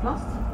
Plus.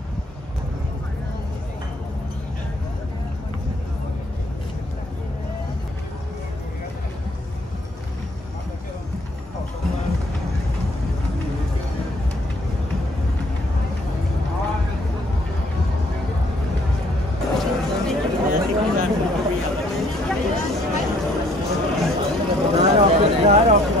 Parkeringsplass. I'm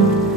Amen.